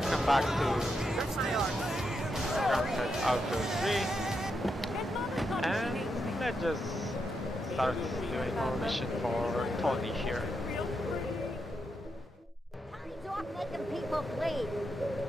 welcome back to Grand Theft Auto 3 and let's just start doing our mission for Tony here. He's off making people bleed.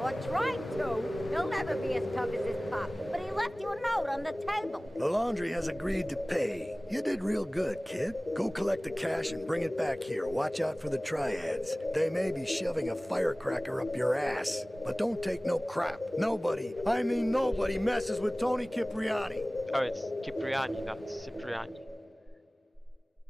Or trying to. He'll never be as tough as his pop. But he left you a note on the table. The laundry has agreed to pay. You did real good, kid. Go collect the cash and bring it back here. Watch out for the triads. They may be shoving a firecracker up your ass. But don't take no crap. Nobody, I mean nobody, messes with Tony Cipriani. Oh, it's Cipriani, not Cipriani.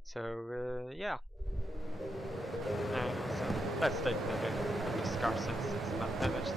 So, uh, yeah. And so, let's take the bit of this since it's not damaged.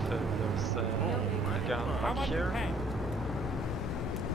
Let's show you if there's uh, a gun back here.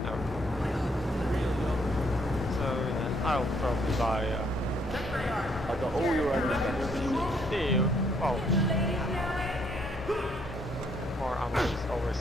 No. So yeah, I'll probably buy uh, I got all your ammunition. deal. Well, more ammo is always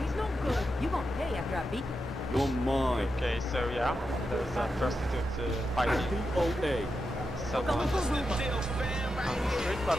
He's no good. You gonna pay after I beat you. You're mine. okay. So yeah, there's a prostitute uh, fighting POA. someone on the street, but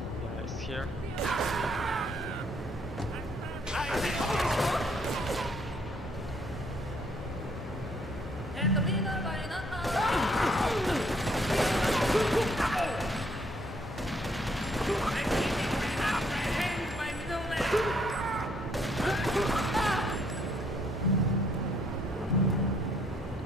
here.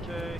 Okay.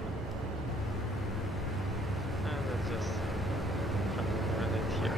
And let's just try to run it here.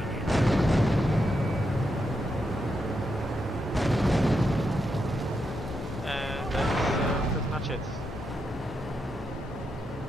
And that's uh, pretty much it.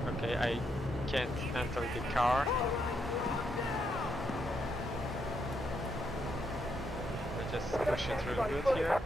Okay, I can't enter the car. Let's just push it through good here.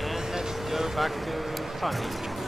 And let's go back to Funny.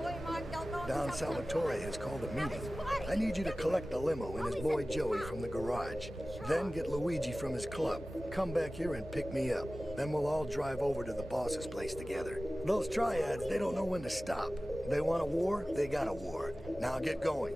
Boy Mark don't know him Don. Salvatore has called a meeting. I need you to collect the limo and his boy Joey from the garage. Then get Luigi from his club. Come back here and pick me up. Then we'll all drive over to the boss's place together. Those triads, they don't know when to stop. They want a war, they got a war. Now get going.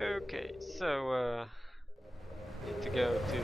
Okay, so uh, need to go to.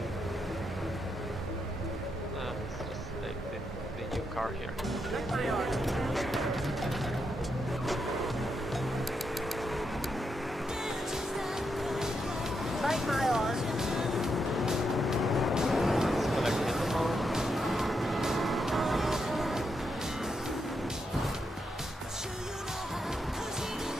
Uh, let's just take the, the new car here.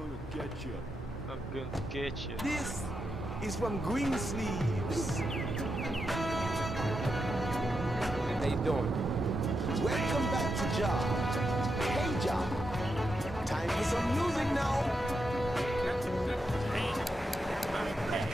Gonna get you. I'm going to get you. This is from Greensleeves. How you doing? Welcome back to job. Hey, job. Time for some music now.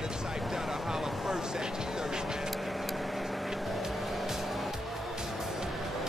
The type down to holler first at you, Thursday.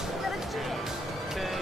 We got a chance. Okay.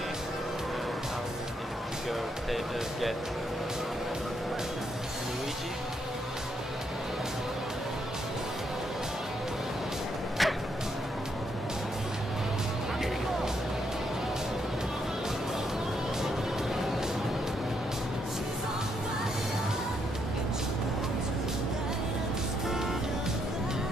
Uh, now we need to go ta- uh, get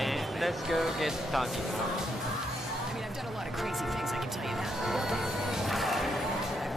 And let's go get Tony. I mean, I've done a lot of crazy things, I can tell you that.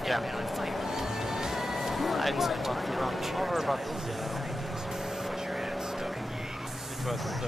I've Yeah. never been on fire. I didn't want to run over, but you know, it was uh,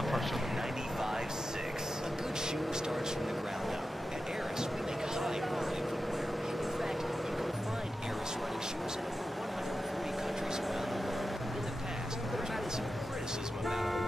unfortunate. 95.6. A good shoe starts from the ground up. At Eris, we make high quality footwear. In fact, you can find Eris running shoes in over 140 countries around the world. In the past, there's been some criticism about our workers. That's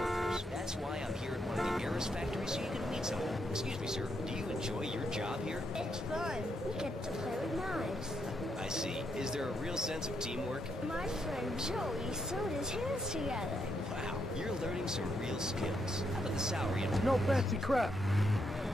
why I'm here at one of the Eris factories so you can meet some. Excuse me, sir. Do you enjoy your job here? It's fun. We get to play with knives. I see. Is there a real sense of teamwork? My friend Joey sewed his hands together. Wow, you're learning some real skills. How about the salary? and- No fancy crap.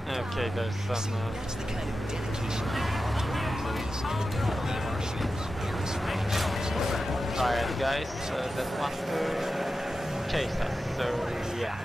Okay, there's See, some. Uh, that's the kind of dedication we want to our employees and the quality of our shoes. Eris running shoes. triad guys uh, that want to chase us. So yeah.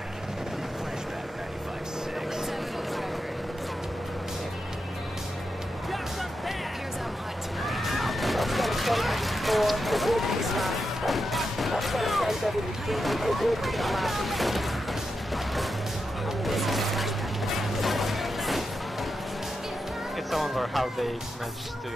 It's a wonder how they managed to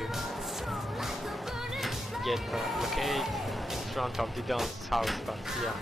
get a blockade in front of the Don's house, but yeah.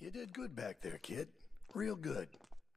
You did good back there, kid. Real good.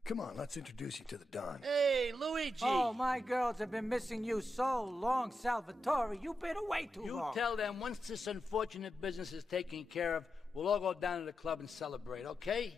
Come on, let's introduce you to the Don. Hey, Luigi! Oh, my girls have been missing you so long, Salvatore. You've been away too You long. You tell them once this unfortunate business is taken care of, we'll all go down to the club and celebrate, okay?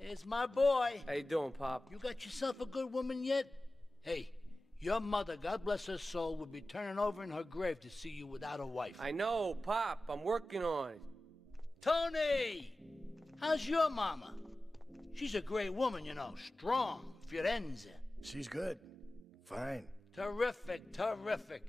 It's my boy. How you doing, Pop? You got yourself a good woman yet? Hey, your mother, God bless her soul, would be turning over in her grave to see you without a wife. I know, Pop. I'm working on it. Tony! How's your mama? She's a great woman, you know, strong, Firenze. She's good. Fine. Terrific, terrific.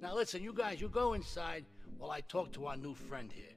Now listen, you guys, you go inside while I talk to our new friend here.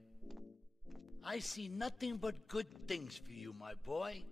I see nothing but good things for you, my boy.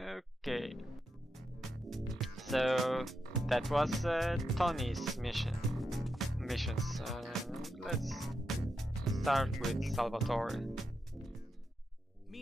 Okay. So that was uh, Tony's mission. Missions. Uh, let's start with Salvatore.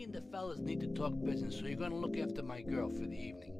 Me and the fellas need to talk business, so you're gonna look after my girl for the evening.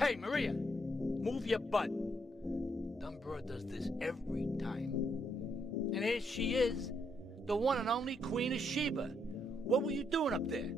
Hey, Maria, move your butt. Dumbroad does this every time. And here she is, the one and only Queen of Sheba. What were you doing up there?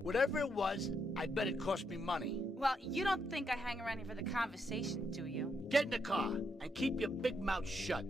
Whatever it was, I bet it cost me money. Well, you don't think I hang around here for the conversation, do you? Get in the car and keep your big mouth shut.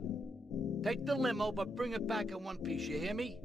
Take the limo, but bring it back in one piece, you hear me?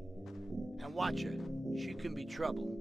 And watch her. She can be trouble.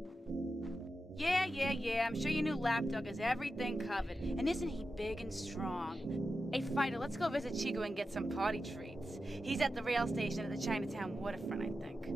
Yeah, yeah, yeah. I'm sure your new lapdog has everything covered. And isn't he big and strong? Hey, Fido, let's go visit Chico and get some party treats. He's at the rail station at the Chinatown waterfront, I think.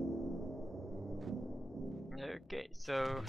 Okay, so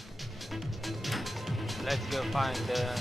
let's go find uh,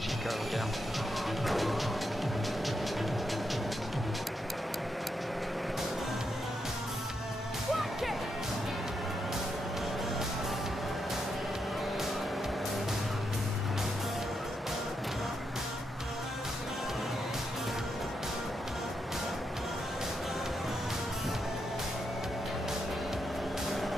Chico. Yeah.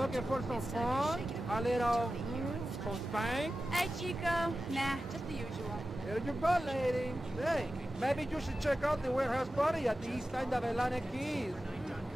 For some fun? A little, mm, some spank? Hey, Chico. Nah, just the usual. Here's your butt, lady. Hey, maybe you should check out the warehouse party at the east end of Atlantic Quays.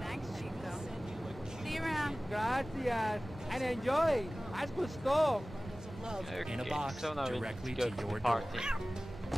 Thanks, Chico. See you around. Gracias. And enjoy. That's good stuff. Okay, in a box so now directly to to to your the party.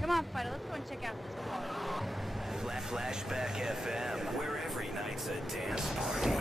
Come on, Fido. Let's go and check out this bar. Fla- Flashback FM, where every night's a dance party.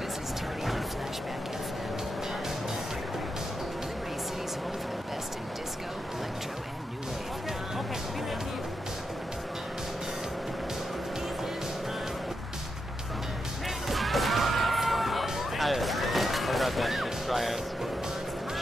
This is Toni on Flashback FM. Liberty City's home for the best in disco, electro, and new wave. Okay, be there here. Ah yes, I forgot that the triads will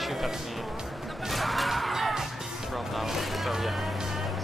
shoot at me from now on, so yeah.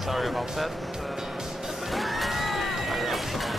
Sorry about that. Uh, I ran some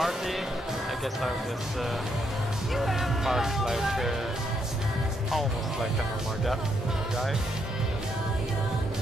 party. I guess I'll just uh, park like uh, almost like a normal guy. guy.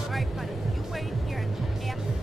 All right, Fido. You wait here until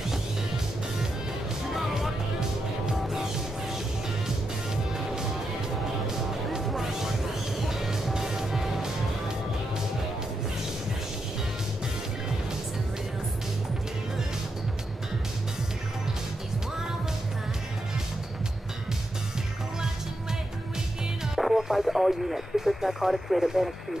is narcotics rate Atlantic Quays.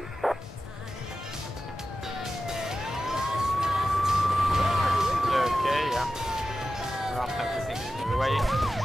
Okay, yeah. Wrap everything in the way.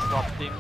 SWAT team.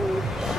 Okay.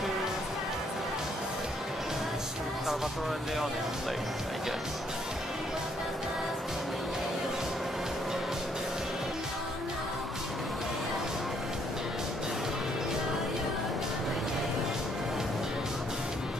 To Salvatore Leone's place, I guess.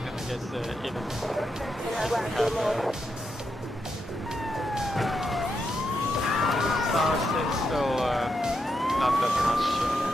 I guess uh, even stars, it's still uh, not that much. Uh,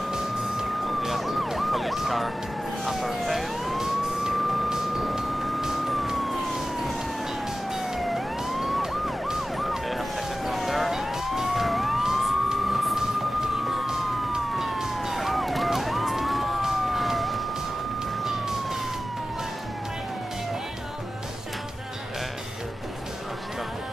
has the police car under tail.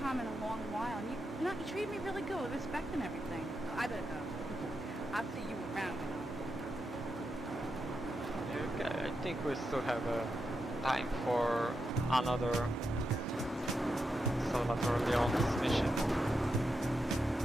Time in a long while. And you, you know, you treated me really good with respect and everything. I better go. I'll see you around. Okay, I think we still have uh, time for another Salvatore Leone's mission.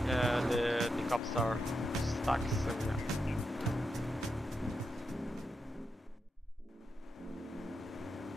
Yeah, the, the cops are stuck, so yeah.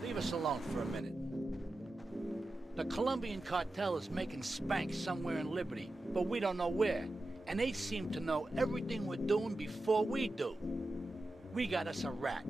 Leave us alone for a minute. The Colombian cartel is making spank somewhere in Liberty, but we don't know where. And they seem to know everything we're doing before we do. We got us a rat.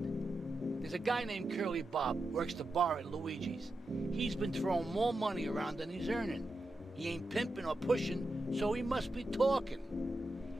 There's a guy named Curly Bob, works the bar at Luigi's. He's been throwing more money around than he's earning. He ain't pimping or pushing, so he must be talking.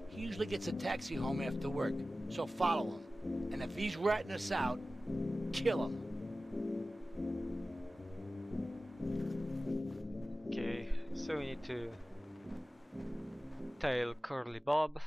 He usually gets a taxi home after work, so follow him. And if he's ratting us out, kill him. So we need to tail Curly Bob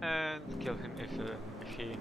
and kill him if, uh, if he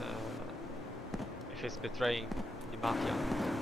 uh, if he's betraying the mafia.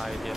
side here.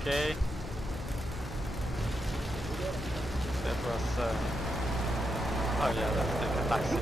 Okay. That was... Uh... Oh yeah, that's the taxi.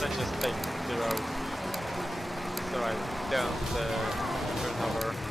Let's just take the road so I don't uh, turn over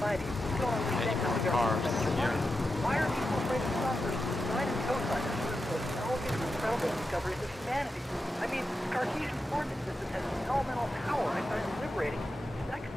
cars here. Why are people afraid of suffering? Design and cosines are the most elegant and incredible discoveries of humanity. I mean, Cartesian coordinate system has elemental power. I find liberating, sexy.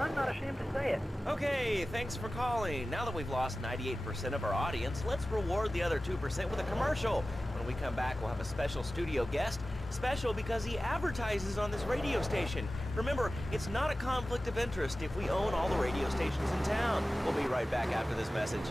I'm not ashamed to say it. Okay, thanks for calling. Now that we've lost 98% of our audience, let's reward the other 2% with a commercial. When we come back, we'll have a special studio guest. Special because he advertises on this radio station. Remember, it's not a conflict of interest if we own all the radio stations in town. We'll be right back after this message.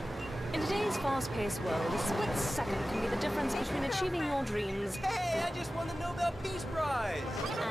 In today's fast-paced world, a split second can be the difference between achieving your dreams Hey, I just won the Nobel Peace Prize!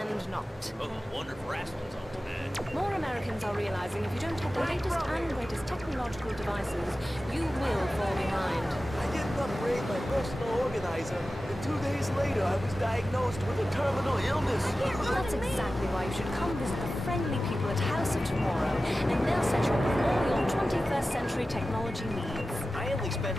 and not. Oh, wonder if wrestling's on tonight. More Americans are realizing if you don't have the latest and greatest technological devices, you will fall behind. I didn't upgrade my personal organizer, and two days later I was diagnosed with a terminal illness. That's exactly why you should come visit the friendly people at House of Tomorrow, and they'll set you up with all your 21st century technology needs. I only spent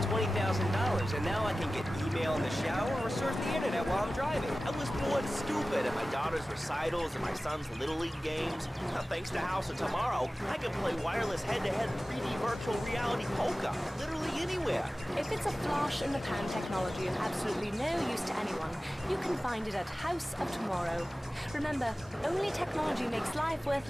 $20,000, and now I can get email in the shower or surf the internet while I'm driving. I was bored stupid at my daughter's recitals and my son's Little League games. Now, thanks to House of Tomorrow, I can play wireless head-to-head 3D virtual reality poker literally anywhere. If it's a flash in the pan technology of absolutely no use to anyone, you can find it at House of Tomorrow. Remember, only technology makes life worth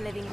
living.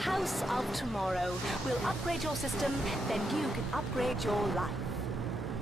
House of Tomorrow will upgrade your system, then you can upgrade your life.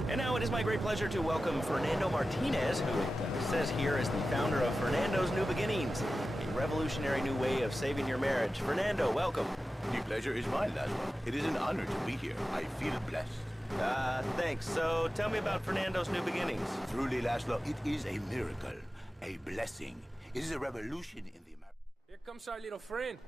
And now it is my great pleasure to welcome Fernando Martinez, who it says here is the founder of Fernando's New Beginnings, a revolutionary new way of saving your marriage. Fernando, welcome. The pleasure is mine, Lazlow. It is an honor to be here. I feel blessed. Uh, thanks. So tell me about Fernando's New Beginnings. Truly, Lazlow, it is a miracle, a blessing. It is a revolution in the American... Here comes our little friend,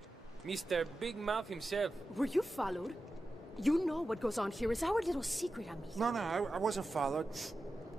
Mr. Big Mouth himself. Were you followed? You know what goes on here is our little secret, amigo. No, no, I, I wasn't followed.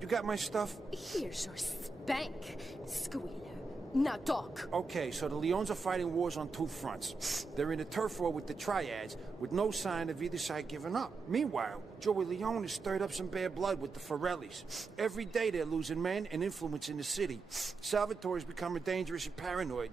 You got my stuff? Here's your spank, squealer. Now talk. Okay, so the Leones are fighting wars on two fronts. They're in a turf war with the Triads, with no sign of either side giving up. Meanwhile, Joey Leone has stirred up some bad blood with the Forellis. Every day they're losing men and influence in the city. Salvatore's becoming dangerous and paranoid.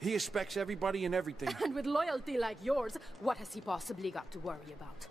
He expects everybody and everything. And with loyalty like yours, what has he possibly got to worry about?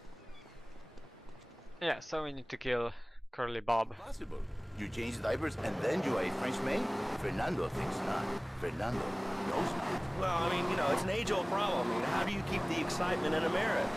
Yeah, so we need to kill Curly Bob. Possible. You change diapers and then you are a French maid? Fernando thinks not. Fernando knows not. Well, I mean, you know, it's an age-old problem. I mean, how do you keep the excitement in a marriage?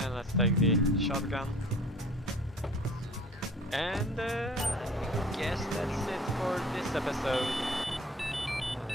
And let's take the shotgun. And uh, I guess that's it for this episode.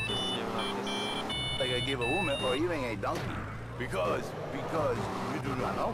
Just see you like I give a woman or even a donkey. Because, because you do not know.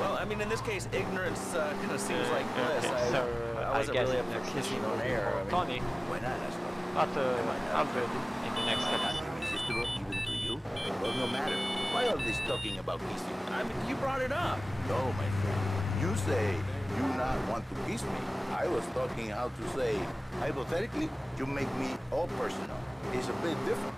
Well, I mean, in this case, ignorance uh, kind of seems like bliss. Okay, I, so I I wasn't guess really in up the for kissing on air. I mean, Tony, Why not, Lazlow? but uh, Alfred in the next Am I not episode. irresistible even to you? Well, no matter. Why all this talking about kissing? I mean, you brought it up. No, my friend. You say you not want to kiss me. I was talking how to say, hypothetically, you make me all personal. It's a bit different.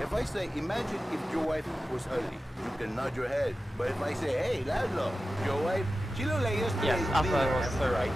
If I say, imagine if your wife was ugly, you can nod your head. But if I say, hey, Lazlow, your wife, she look like yesterday. Yes, I was uh, right?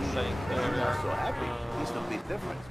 You're not so happy. It's a big difference.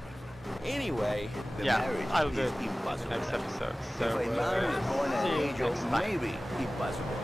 Anyway, The yeah, marriage I'll do is it impossible. next episode. So if a man is born at an you age of next time. maybe impossible,